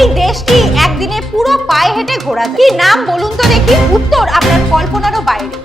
এই দেশটি একদিনে পুরো পায়ে হেঁটে ঘোরা কি নাম বলুন তো দেখি? উত্তর আপনার কল্পনারও বাইরে।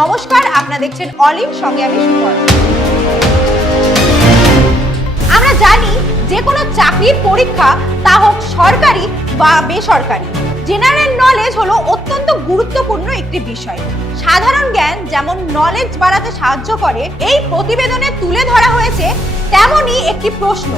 নমস্কার, আপনারা দেখছেন অলিভ সঙ্গে আমি সুপর্ণা। আমরা জানি যে কোনো চাকরির পরীক্ষা তা হোক সরকারি বা বেসরকারি জেনারেল নলেজ হলো অত্যন্ত গুরুত্বপূর্ণ একটি বিষয়। সাধারণ জ্ঞান যেমন নলেজ বাড়াতে সাহায্য করে, এই প্রতিবেদনে তুলে ধরা হয়েছে তেমনই একটি প্রশ্ন।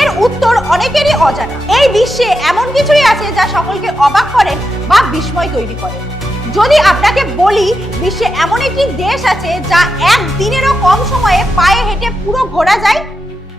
এর উত্তর অনেকেরই অজানা। এই বিশ্বে এমন কিছুই আছে যা সকলকে অবাক করেন বা বিস্ময় তৈরি করে। যদি আপনাকে বলি, বিশ্বে এমন একটি দেশ আছে যা এক দিনেরও কম সময়ে পায়ে হেঁটে পুরো ঘোরা যায়,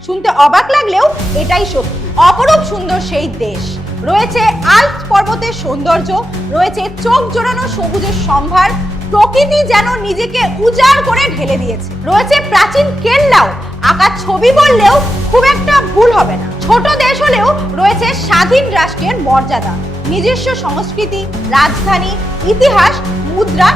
শুনতে অবাক লাগলেও এটাই সত্যি। অপরূপ সুন্দর সেই দেশ। রয়েছে আল্পস পর্বতের সৌন্দর্য, রয়েছে চোখ জোড়ানো সবুজের সম্ভার, প্রকৃতি যেন নিজেকে উজাড় করে ঢেলে দিয়েছে। রয়েছে প্রাচীন কেল্লাও। আঁকা ছবি বললেও খুব একটা ভুল হবে না। ছোট দেশ হলেও রয়েছে স্বাধীন রাষ্ট্রের মর্যাদা। নিজস্ব সংস্কৃতি, রাজধানী, ইতিহাস, মুদ্রা,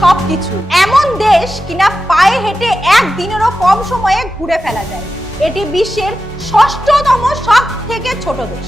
সবকিছু। এমন দেশ কিনা পায়ে হেঁটে একদিনেরও কম সময়ে ঘুরে ফেলা যায়। এটি বিশ্বের ষষ্ঠতম সব থেকে ছোট দেশ।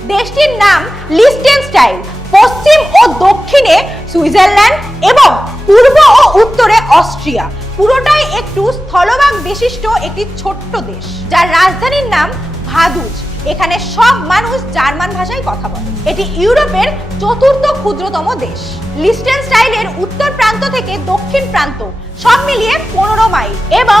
দেশটির নাম লিস্টেনস্টাইন পশ্চিম ও দক্ষিণে সুইজারল্যান্ড এবং পূর্ব ও উত্তরে অস্ট্রিয়া। পুরোটাই একটু স্থলভাগ বিশিষ্ট একটি ছোট্ট দেশ, যার রাজধানীর নাম ভাদুজ। এখানে সব মানুষ জার্মান ভাষায় কথা বলে। এটি ইউরোপের চতুর্থ ক্ষুদ্রতম দেশ। লিস্টেনস্টাইনের উত্তর প্রান্ত থেকে দক্ষিণ প্রান্ত, সব মিলিয়ে পনেরো মাইল এবং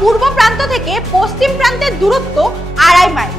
পূর্ব প্রান্ত থেকে পশ্চিম প্রান্তের দূরত্ব আড়াই মাইল।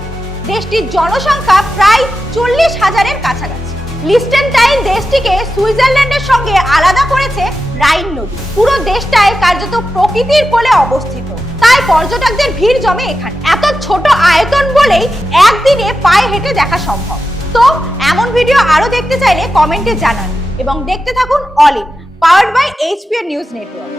দেশটির জনসংখ্যা প্রায় চল্লিশ হাজারের কাছাকাছি। লিস্টেনটাইন দেশটিকে সুইজারল্যান্ডের সঙ্গে আলাদা করেছে রাইন নদী। পুরো দেশটায় কার্যত প্রকৃতির কোলে অবস্থিত। তাই পর্যটকদের ভিড় জমে এখানে। এত ছোট আয়তন বলেই একদিনে পায়ে হেঁটে দেখা সম্ভব। তো এমন ভিডিও আরও দেখতে চাইলে কমেন্টে জানান এবং দেখতে থাকুন all in powered by HPA news network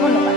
ধন্যবাদ।